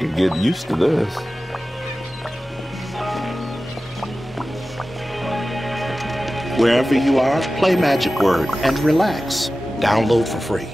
could get used to this. Wherever you are, play Magic Word and relax. Download for free.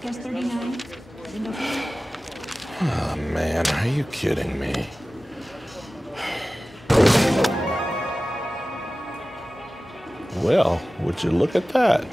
Guest 39, window B. Oh ah, man, are you kidding me? Well, would you look at that?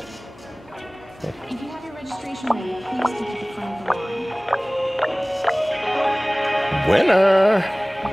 If you have your registration ready, please stick the front of the line. Winner!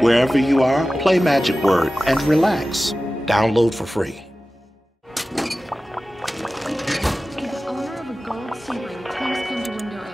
Wherever you are, play Magic Word and relax. Download for free. In honor of a gold Sebring, please come to window A.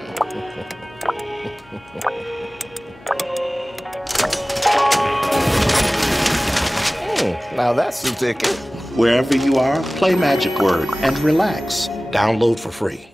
Hmm, now that's the ticket. Wherever you are, play Magic Word and relax. Download for free.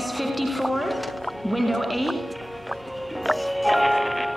Guest 54, window A.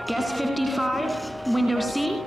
Guest 55, window C.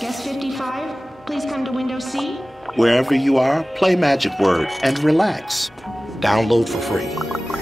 Guest 55, please come to window C. Wherever you are, play Magic Word and relax. Download for free.